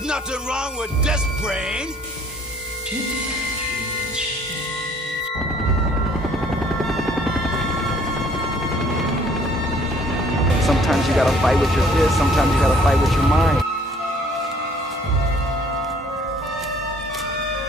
nothing wrong with this brain. Sometimes you gotta fight with your fist, sometimes you gotta fight with your mind.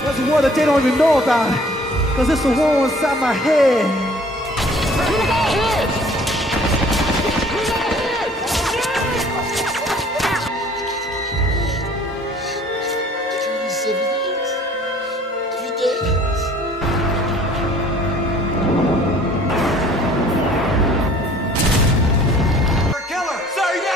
There's a war that they don't even know about. Cause it's a war inside my head.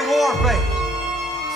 Your war face!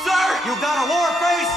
Sir! You got a war face?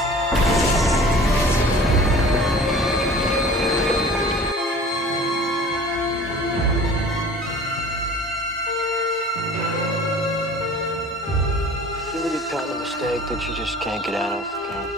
You ever get caught in a mistake that you just can't get out of? Karen?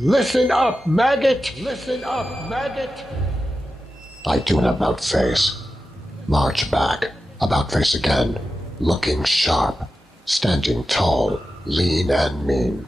Listen up, maggot! Listen up, maggot! I do an about face. March back. About face again. Looking sharp. Standing tall. Lean and mean.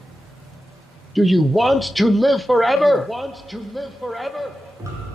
Do you want to live forever? Want to live forever?